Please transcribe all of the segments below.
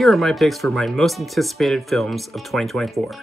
Here are my picks for my most anticipated films of 2024.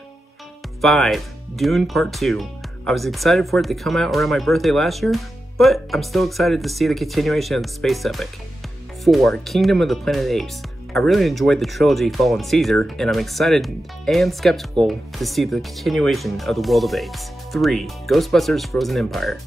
5. Dune Part 2. I was excited for it to come out around my birthday last year, but I'm still excited to see the continuation of the space epic. 4. Kingdom of the Planet Apes. I really enjoyed the trilogy Fallen Caesar, and I'm excited and skeptical to see the continuation of the World of Apes. 3. Ghostbusters Frozen Empire.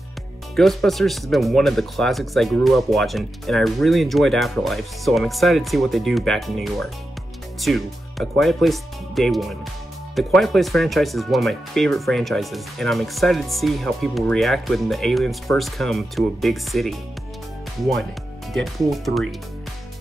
Ghostbusters has been one of the classics I grew up watching, and I really enjoyed Afterlife, so I'm excited to see what they do back in New York. 2. A Quiet Place Day 1. The Quiet Place franchise is one of my favorite franchises, and I'm excited to see how people react when the aliens first come to a big city. 1. Deadpool 3.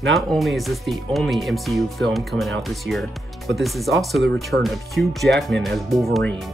Not only is this the only MCU film coming out this year, but this is also the return of Hugh Jackman as Wolverine.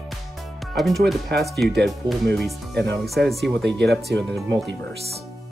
I've enjoyed the past few Deadpool movies, and I'm excited to see what they get up to in the multiverse.